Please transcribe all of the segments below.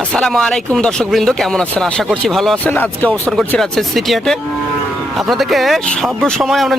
আসসালামু আলাইকুম দর্শকবৃন্দ, কেমন আছেন? আশা করছি ভালো আছেন। আজকে অবস্থান করছি রাজশাহী সিটি হাটে। আপনাদেরকে সব সময় আমরা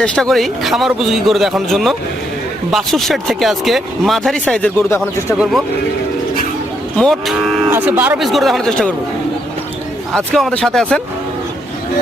চেষ্টা করি খামার উপযোগী গরু দেখানোর জন্য। বাসুর সেট থেকে আজকে মাঝারি সাইজের গরু দেখানোর চেষ্টা করব। মোট আজকে বারো পিস গরু দেখানোর চেষ্টা করব। আজকেও আমাদের সাথে আছেন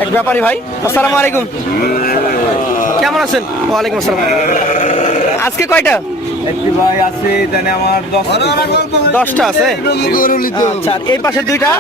এক ব্যাপারী ভাই। আসসালামু আলাইকুম। কেমন আছেন? ওয়ালাইকুম আসসালাম। আজকে কয়টা? একটি ভাই আছে এখানে আমার দশ দশটা আছে? আচ্ছা এই পাশে দুইটা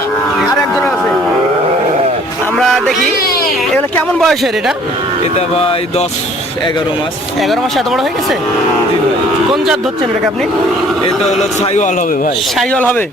আর একজন আছে। আমরা দেখি এগুলো কেমন বয়সের এটা? এটা ভাই দশ এগারো মাস। এগারো মাসে এত বড় হয়ে গেছে? ভাই। কোন জাত ধরছেন এটাকে আপনি? এটা হলো সাইওয়াল হবে ভাই। সাইওয়াল হবে।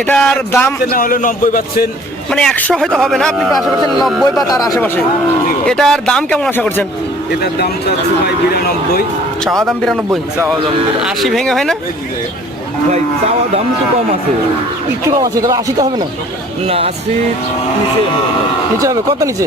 এটার দাম না হলে নব্বই পাচ্ছেন। মানে একশো হয়তো হবে না আপনি আশা করছেন নব্বই বা তার আশেপাশে। এটার দাম কেমন আশা করছেন? এটার দাম চাচ্ছে ভাই বিরানব্বই। চাওয়া দাম বিরানব্বই? চাওয়া দাম আশি ভেঙে হয় না? ভাই চাওয়া দাম তো কম আছে। একটু কম আছে তবে আশি তো হবে না? না আশি নিচে নিচে হবে কত নিচে?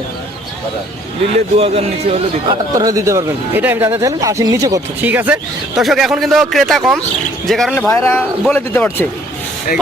নিলে দু হাজার নিচে হলে দিতে। আটাত্তর হয়ে দিতে পারবেন। এটা আমি জানতে চাইলাম আশির নিচে করতে। ঠিক আছে? দর্শক এখন কিন্তু ক্রেতা কম যে কারণে ভাইরা বলে দিতে পারছে।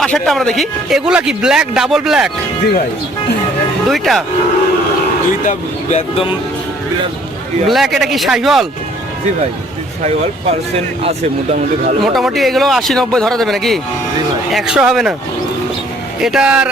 পাশেরটা আমরা দেখি। এগুলা কি ব্ল্যাক ডাবল ব্ল্যাক জি ভাই। দুইটা? দুইটা একদম বিরাট। ব্ল্যাক এটা কি শাহিওয়াল জি ভাই সাইওয়াল পার্সেন্ট আছে মোটামুটি ভালো। মোটামুটি এগুলো আশি নব্বই ধরা যাবে নাকি? একশো হবে না। এটার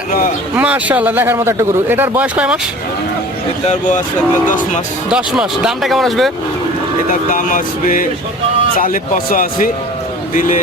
মাশাল্লাহ দেখার মতো একটা গরু। এটার বয়স কয় মাস? এটার বয়স দশ মাস। দশ মাস। দামটা কেমন আসবে? এটার দাম আসবে চালে পঁচাশি। দিলে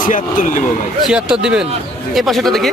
ছিয়াত্তর নিব ভাই। ছিয়াত্তর দিবেন? এই পাশেটা দেখি।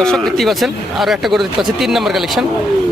দর্শক দেখতেই পাচ্ছেন আরও একটা গরু দেখতে পাচ্ছি তিন নম্বর কালেকশন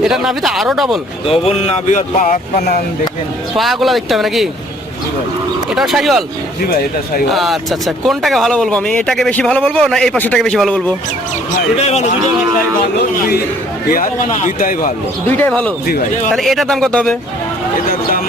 এটার নাভিতে আরও ডাবল ডবল নাবি আর পা হাত পা নান দেখেন। পাগুলা দেখতে হবে নাকি? জি ভাই। এটাও শাহিওয়াল? জি ভাই এটা সাইওয়াল আচ্ছা আচ্ছা কোনটাকে ভালো বলব আমি? এটাকে বেশি ভালো বলব না এই পাশেটাকে বেশি ভালো বলব? দুটাই ভালো দুটাই ভালো। দুইটাই ভালো। দুইটাই ভালো? জি ভাই। তাহলে এটার দাম কত হবে? এটার দাম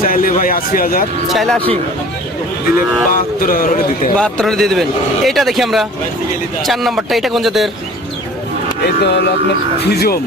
চাইলে ভাই আশি হাজার। চাইলে আশি। দিলে বাহাত্তর হাজার হলে দিতে। বাহাত্তর হলে দিয়ে দেবেন। এইটা দেখি আমরা। চার নাম্বারটা এটা কোন জাতের? এটা হলো আপনার ফিজম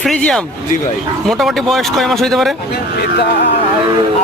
ফ্রিজিয়াম? জি ভাই। মোটামুটি বয়স কয় মাস হইতে পারে? এটা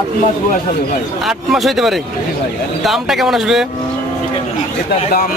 আট মাস বয়স হবে ভাই। আট মাস হইতে পারে? জি ভাই। দামটা কেমন আসবে? এটার দাম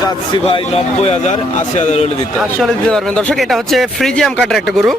চাচ্ছি ভাই নব্বই হাজার আশি হাজার হলে দিতে আশি হলে দিতে পারবেন। দর্শক এটা হচ্ছে ফ্রিজিয়াম কাটার একটা গরু।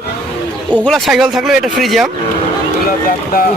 ওগুলা সাইকেল থাকলেও এটা ফ্রিজিয়াম।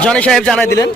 জনি সাহেব জানাই দিলেন।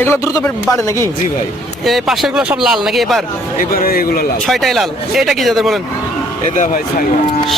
এগুলো দ্রুত বাড়ে নাকি? জি ভাই। এই পাশেরগুলো সব লাল নাকি এবার এবারে এগুলো লাল। ছয়টাই লাল। এটা কি যাদের বলেন? এটা ভাই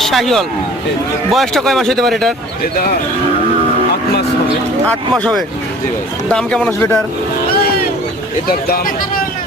শাহিওয়াল। বয়সটা কয় মাস হইতে পারে এটার? এটা আট মাস হবে। আট মাস হবে। জি ভাই। দাম কেমন আসবে এটার? এটার দাম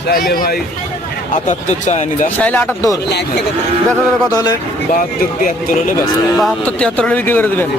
চাইলে ভাই আটাত্তর চায় নি দাম। চাইলে আটাত্তর। বেচা যাবে কত হলে? বাহাত্তর তিয়াত্তর হলে বাহাত্তর তিয়াত্তর হলে বিক্রি করে দেবেন।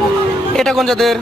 এটা কোন জাতের?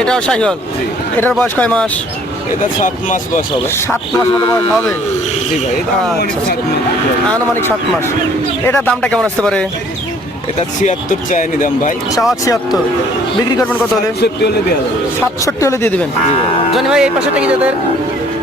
এটাও শাহিওয়াল এটার বয়স কয় মাস? এটা সাত মাস বয়স হবে। সাত মাস মতো বয়স হবে? জি ভাই আনুমানিক আচ্ছা। সাত মাস। বয়স। আনুমানিক সাত মাস। এটার দামটা কেমন আসতে পারে? এটা ছিয়াত্তর চায় নি দাম ভাই। চাওয়া ছিয়াত্তর। বিক্রি করবেন কত হলে? সত্যি হলে দেওয়া যাবে। সাতষট্টি হলে দিয়ে দেবেন। জনি ভাই এই পাশেটা কি জাতের?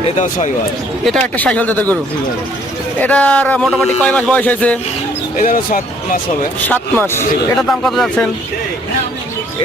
এটাও সাইওয়াল এটা একটা সাইকেল জাতের গরু। এটার মোটামুটি কয় মাস বয়স হয়েছে? এটারও সাত মাস হবে। সাত মাস। এটার দাম কত যাচ্ছেন?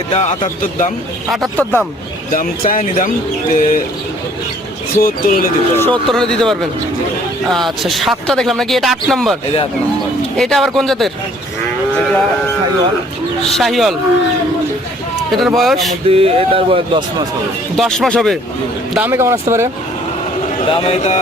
এটা আটাত্তর দাম। আটাত্তর দাম? দাম চায় নি দাম সত্তর হলে দিতে সত্তর হলে দিতে পারবেন? আচ্ছা সাতটা দেখলাম নাকি? এটা আট নাম্বার। এটা আট নম্বর। এটা আবার কোন জাতের? এটা সাইওয়াল শাহিওয়াল। এটার বয়স? এটার বয়স দশ মাস হবে। দশ মাস হবে। দামে কেমন আসতে পারে? দাম এটা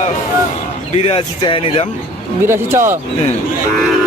বিরাশি চায়নি দাম। বিরাশি চাওয়া।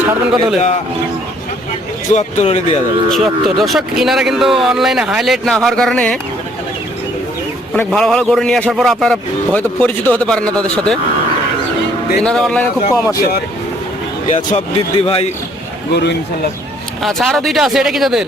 ছাড়বেন কত হলে? চুয়াত্তর হলে দেওয়া যাবে। চুয়াত্তর। দর্শক ইনারা কিন্তু অনলাইনে হাইলাইট না হওয়ার কারণে অনেক ভালো ভালো গরু নিয়ে আসার পর আপনারা হয়তো পরিচিত হতে পারেন না তাদের সাথে। এনারা অনলাইনে খুব কম আসে সব দিদি ভাই গরু ইনশাল্লাহ। আচ্ছা আরও দুইটা আছে এটা কি তাদের?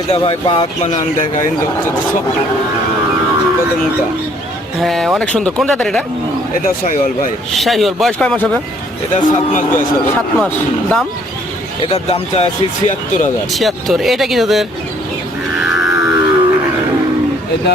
এটা ভাই পা হাত মানে দেখা সব। কত মোটা? হ্যাঁ অনেক সুন্দর। কোন জাতের এটা? এটা সাইওয়াল ভাই। শাহিওয়াল বয়স কয় মাস হবে? এটা সাত মাস বয়স হবে। সাত মাস। দাম? এটার দাম চাইছি ছিয়াত্তর হাজার। ছিয়াত্তর। এটা কি তাদের? এটা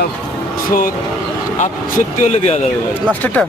আটষট্টি হলে দেওয়া যাবে ভাই। লাস্টেরটা?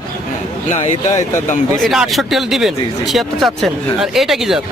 না এটা এটার দাম বেশি। এটা আটষট্টি হলে দিবেন। ছিয়াত্তর চাচ্ছেন। আর এটা কি জাত?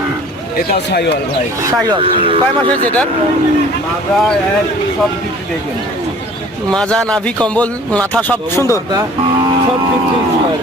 এটা সাইওয়াল ভাই। শাহিওয়াল কয় মাস হয়েছে এটার মাজা সব দিদি দেখেন। মাজা নাভি কম্বল মাথা সব সুন্দর? সব কিছু ভাই।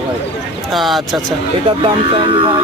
আচ্ছা আচ্ছা। এটার দাম চাইনি ভাই।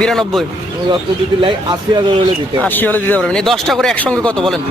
বিরানব্বই রক্ত যদি লাই আশি হাজার হলে দিতে আশি হলে দিতে পারবেন। এই দশটা করে একসঙ্গে কত বলেন?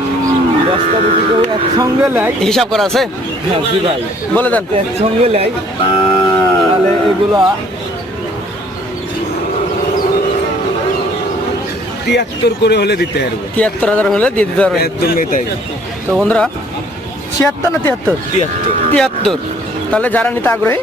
দশটা যদি কেউ একসঙ্গে লাই হিসাব করা আছে? হ্যাঁ জি ভাই। বলে দেন। একসঙ্গে লাই তাহলে এগুলা তিয়াত্তর করে হলে দিতে পারবে। তিয়াত্তর হাজার হলে দিয়ে দিতে একদমই তাই। তো বন্ধুরা ছিয়াত্তর না তিয়াত্তর? তিয়াত্তর। তিয়াত্তর। তাহলে যারা নিতে আগ্রহী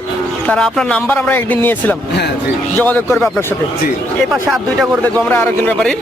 তারা আপনার নাম্বার আমরা একদিন নিয়েছিলাম। হ্যাঁ যোগাযোগ করবে আপনার সাথে। জি। এই পাশে আর দুইটা করে দেখব আমরা আরেকজন ব্যাপারী।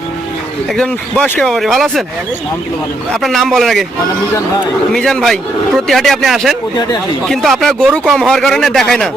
একজন বয়স্ক ব্যাপারী ভালো আছেন? আপনার নাম বলেন আগে। মিজান ভাই। মিজান প্রতি হাটে আপনি আসেন? কিন্তু আপনার গরু কম হওয়ার কারণে দেখায় না।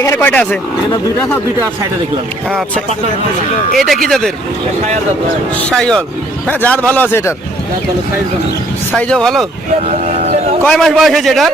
এখানে কয়টা আছে? আচ্ছা। এটা কি জাতের? সাইল হ্যাঁ জাত ভালো আছে এটার। সাইজও ভালো? কয় মাস বয়স হয়েছে এটার?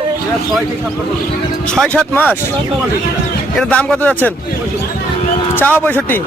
ছয় সাত মাস এটার দাম কত যাচ্ছেন? চাও পঁয়ষট্টি?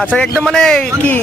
আচ্ছা একদম মানে কি?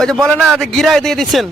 ওই যে বলে না যে গিরায় দিয়ে দিচ্ছেন।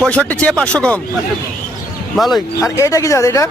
পঁয়ষট্টি চেয়ে পাঁচশো কম। ভালোই। আর এটা কি জাত এটা?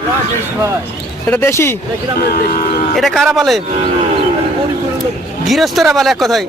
এটা দেশি? এটা কারা পালে? গৃহস্থরা বলে এক কথায়।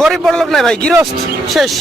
গরিব বড় লোক নাই ভাই গৃহস্থ। শেষ।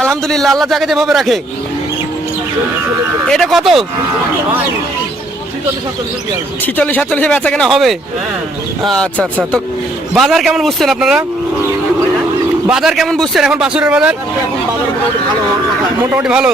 আলহামদুলিল্লাহ আল্লাহ যাকে যেভাবে রাখে। এটা কত? ছিচল্লিশ সাতচল্লিশে বেচা কেনা হবে? আচ্ছা আচ্ছা। তো বাজার কেমন বুঝছেন আপনারা? বাজার কেমন বুঝছেন এখন বাসুরের বাজার? মোটামুটি ভালো।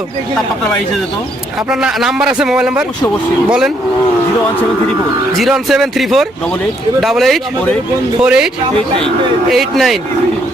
আপনার নাম্বার আছে মোবাইল নাম্বার? বলেন। Zero one seven three four. Double eight four. Eight eight nine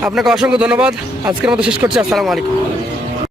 আপনাকে অসংখ্য ধন্যবাদ। আজকের মতো শেষ করছি। আসসালামু আলাইকুম।